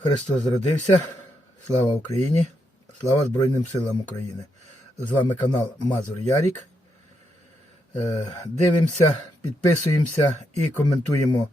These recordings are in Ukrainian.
Христос зродився. Слава Україні! Слава Збройним силам України! З вами канал Мазур Ярік. Е, Дивимося, підписуємося і коментуємо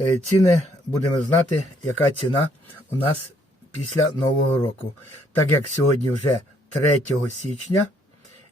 е, ціни. Будемо знати, яка ціна у нас після Нового року. Так як сьогодні вже 3 січня,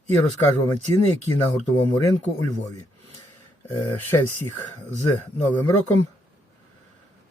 і розкажу вам ціни, які на гуртовому ринку у Львові. Е, Ще всіх з Новим роком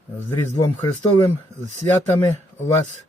з Різдвом Христовим, з святами вас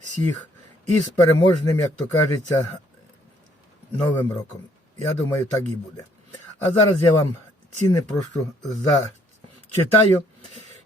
всіх і з переможним, як то кажеться, Новим роком. Я думаю, так і буде. А зараз я вам ціни просто зачитаю,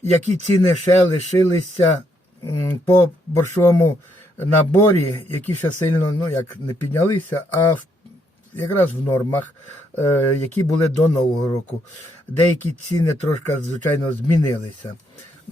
які ціни ще лишилися по борщовому наборі, які ще сильно ну, як не піднялися, а в якраз в нормах, е, які були до Нового року. Деякі ціни трошки, звичайно, змінилися.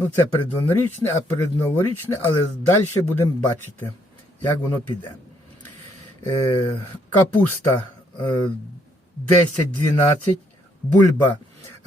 Ну, це передноворічне, а передноворічне, але далі будемо бачити, як воно піде. Е, капуста е, 10-12, бульба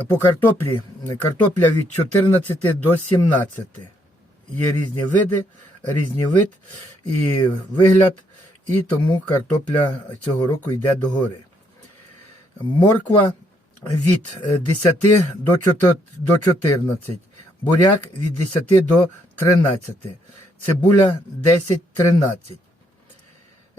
по картоплі, картопля від 14 до 17. Є різні види, різні вид і вигляд, і тому картопля цього року йде догори. Морква від е, 10 до 14, буряк від 10 до 13, цибуля 10-13,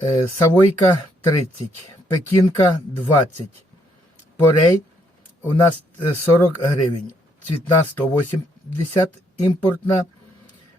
е, савойка 30, пекінка 20, порей у нас е, 40 гривень, цвітна 180 імпортна,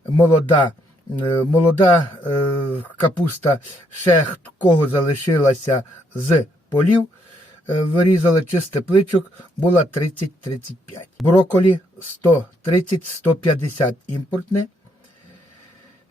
молода. е, Молода е, капуста. Ще кого залишилася з полів, е, вирізали чи з тепличок, була 30-35. Броколі 130-150 імпортне.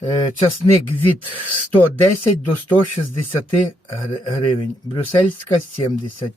Е, Часник від 110 до 160 гривень. Брюссельська 70.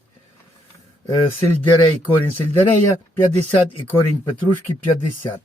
Е, Сельдерей, корінь сельдерея 50 і корінь петрушки 50.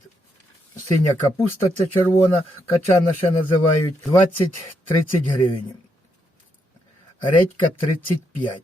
Синя капуста, це червона, качана ще називають, 20-30 гривень. Редька 35.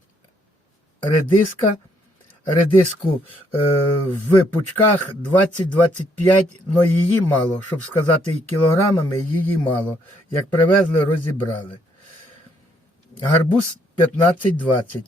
Редиска. Редиску е, в пучках 20-25, але її мало, щоб сказати і кілограмами, її мало. Як привезли, розібрали. Гарбуз 15-20.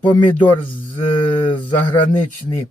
Помідор з, е, заграничний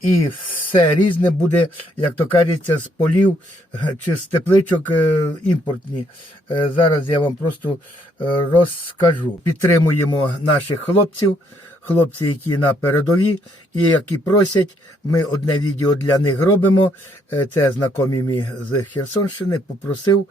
і все різне буде, як то кажеться, з полів е, чи з тепличок е, імпортні. Е, Зараз я вам просто е, розкажу. Підтримуємо наших хлопців, хлопці, які на передовій, і які просять. Ми одне відео для них робимо. Е, Це знайомі мій з Херсонщини, попросив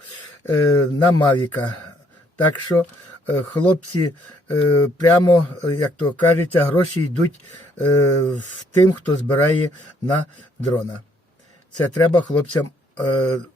е, на Мавіка. Так що е, хлопці прямо, як то кажеться, гроші йдуть в тим, хто збирає на дрона. Це треба хлопцям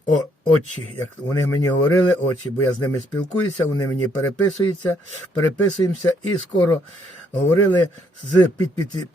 о, очі. Як вони мені говорили, очі, бо я з ними спілкуюся, вони мені переписуються, переписуємося і скоро говорили з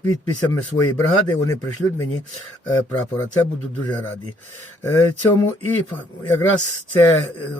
підписями своєї бригади, вони пришлють мені е, прапора. Це буду дуже радий. Е, цьому і якраз це, е,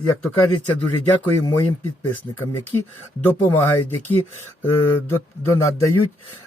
як то кажеться, дуже дякую моїм підписникам, які допомагають, які до-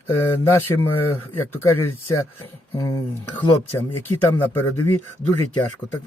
е, нашим, як то кажеться, хлопцям, які там на передовій дуже тяжко. Так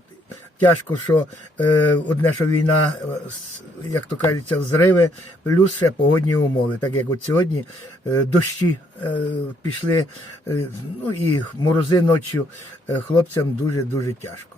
тяжко, що е, одне, що війна, е, як то кажеться, взриви, плюс ще погодні умови. Так як от сьогодні е, дощі е, пішли, е, ну і морози ночі е, хлопцям дуже-дуже тяжко.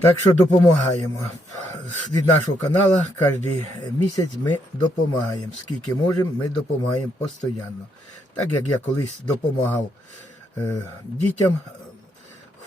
Так що допомагаємо. Від нашого каналу кожен місяць ми допомагаємо. Скільки можемо, ми допомагаємо постійно. Так як я колись допомагав е, дітям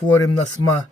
хворим на СМА,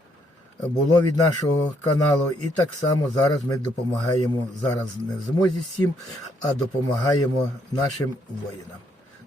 було від нашого каналу. І так само зараз ми допомагаємо, зараз не в змозі всім, а допомагаємо нашим воїнам.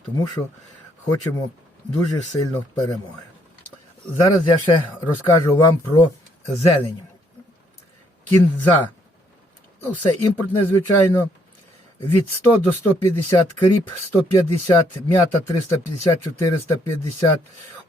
Тому що хочемо дуже сильно перемоги. Зараз я ще розкажу вам про зелень. Кінза. Ну, все імпортне, звичайно. Від 100 до 150 кріп, 150, м'ята 350-450,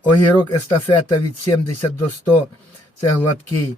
огірок естафета від 70 до 100, це гладкий.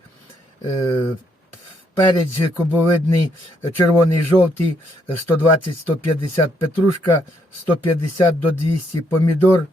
Е, Перець кубовидний, червоний жовтий, 120-150 петрушка, 150 до 200 помідор,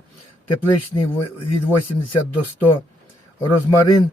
тепличний від 80 до 100, розмарин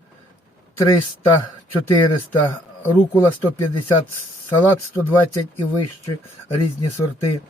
300, 400, рукула 150, салат 120 і вище, різні сорти.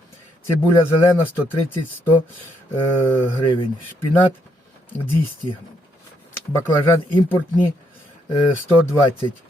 Цибуля зелена 130-100 е, гривень. Шпінат 200. Баклажан імпортні е, 120.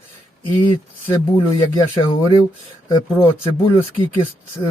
І цибулю, як я ще говорив, е, про цибулю, скільки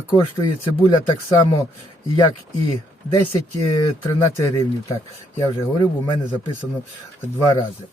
коштує цибуля, так само, як і 10-13 гривень. Так, я вже говорив, у мене записано два рази.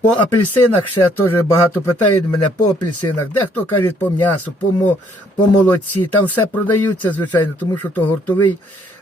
По апельсинах ще теж багато питають мене по апельсинах. Дехто каже по м'ясу, по, по молоці. Там все продаються, звичайно, тому що то гуртовий,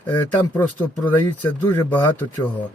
е, там просто продаються дуже багато чого.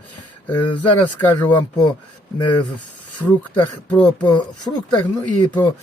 Е, Зараз скажу вам по е, фруктах, про по фруктах, ну і по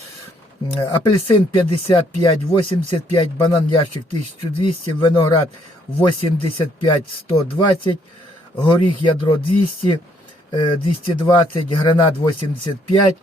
апельсин 55, 85, банан ящик 1200, виноград 85, 120, горіх ядро 200, е, 220, гранат 85,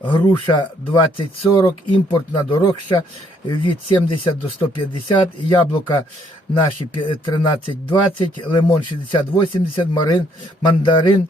груша 20-40, імпортна дорогша від 70 до 150, яблука наші пі- 13-20, лимон 60-80, марин, мандарин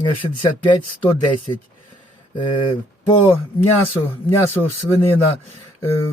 е, 65-110. Е, По м'ясу, м'ясо свинина е,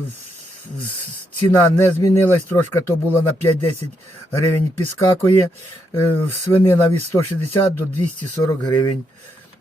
ціна не змінилась, трошки то було на 5-10 гривень підскакує. Е, Свинина від 160 до 240 гривень.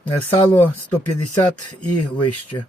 Е, Сало 150 і вище.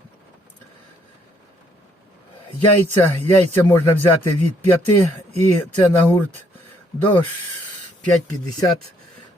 Яйця, яйця можна взяти від 5 і це на гурт до 5,50.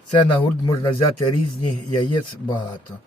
Це на гурт можна взяти різні яєць багато.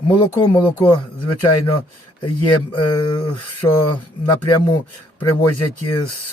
Молоко, молоко, звичайно, є, е, що напряму привозять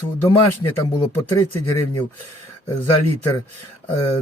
домашнє, там було по 30 гривнів е, за літр.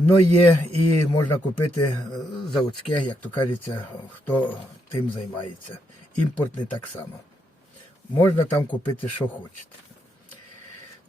Ну, є і можна купити заводське, як то кажеться, хто тим займається. Імпортне так само. Можна там купити, що хочете.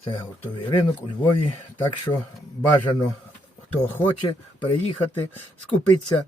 Це готовий ринок у Львові. Так що бажано, хто хоче переїхати, скупитися.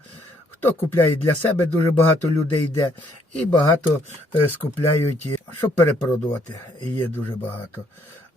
Хто купляє для себе, дуже багато людей йде, і багато е, скупляють, щоб перепродувати. Є дуже багато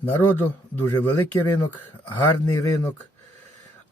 народу, дуже великий ринок, гарний ринок.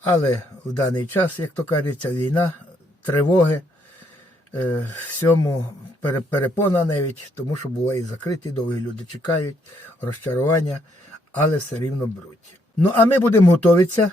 Але в даний час, як то кажеться, війна, тривоги, е, всьому перепона навіть, тому що буває закриті, довгі люди чекають, розчарування, але все рівно беруть. Ну, а ми будемо готуватися,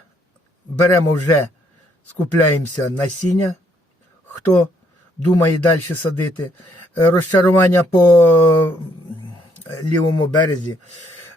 беремо вже, скупляємося насіння, хто думає далі садити. Е, Розчарування по е, лівому березі,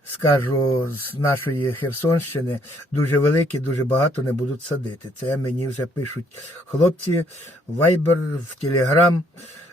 скажу, з нашої Херсонщини дуже великі, дуже багато не будуть садити. Це мені вже пишуть хлопці в Viber, в Telegram.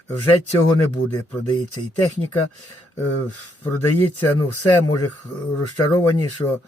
Вже цього не буде. Продається і техніка, е, продається ну все, може розчаровані, що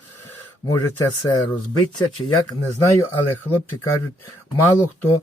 може це все розбиться чи як, не знаю, але хлопці кажуть, мало хто.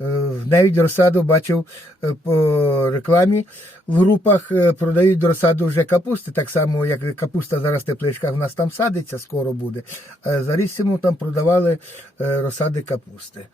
е, Навіть розсаду бачив е, по рекламі в групах, е, продають розсаду вже капусти, так само, як капуста зараз в тепличках в нас там садиться, скоро буде. А за Ріссіму там продавали розсади капусти.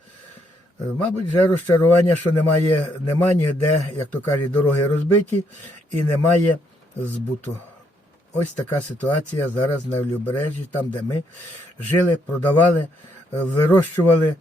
Мабуть, вже розчарування, що немає, немає ніде, як то кажуть, дороги розбиті і немає збуту. Ось така ситуація зараз на Лівобережжі, там, де ми жили, продавали, е, вирощували.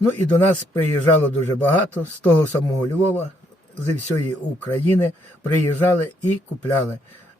Ну і до нас приїжджало дуже багато з того самого Львова, зі всієї України приїжджали і купляли,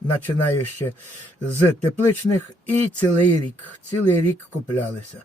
починаючи з тепличних і цілий рік. Цілий рік куплялися.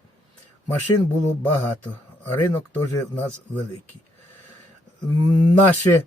Машин було багато, ринок теж в нас великий. Наше,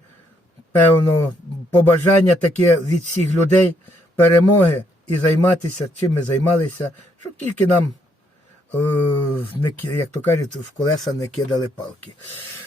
певно, побажання таке від всіх людей перемоги і займатися, чим ми займалися, щоб тільки нам, е, як то кажуть, в колеса не кидали палки.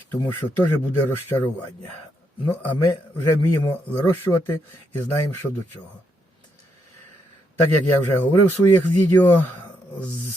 Тому що теж буде розчарування. Ну, а ми вже вміємо вирощувати і знаємо, що до чого. Так як я вже говорив в своїх відео,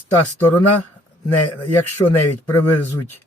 та сторона, не, якщо навіть привезуть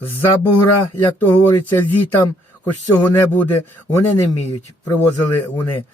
з-за бугра, як то говориться, вітам, хоч цього не буде, вони не вміють. Привозили вони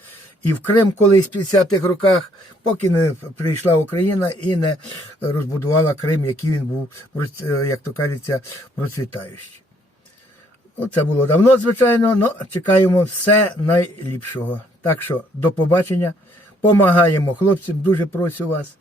і в Крим колись в 50-х роках, поки не прийшла Україна і не розбудувала Крим, який він був, як то кажеться, процвітаючий. Ну, це було давно, звичайно, але чекаємо все найліпшого. Так що до побачення. Помагаємо хлопцям, дуже прошу вас.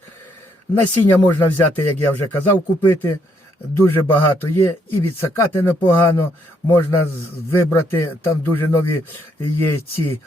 Насіння можна взяти, як я вже казав, купити. Дуже багато є, і відсакати непогано можна вибрати. Там дуже нові є ці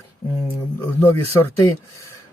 нові сорти.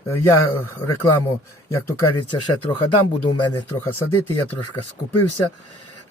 Е, Я рекламу, як то кажеться, ще трохи дам, буду у мене трохи садити, я трошки скупився.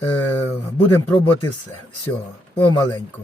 Е, Будемо пробувати все, всього, помаленьку.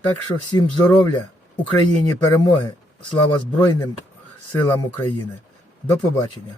Так що всім здоров'я, Україні перемоги, слава Збройним силам України. До побачення.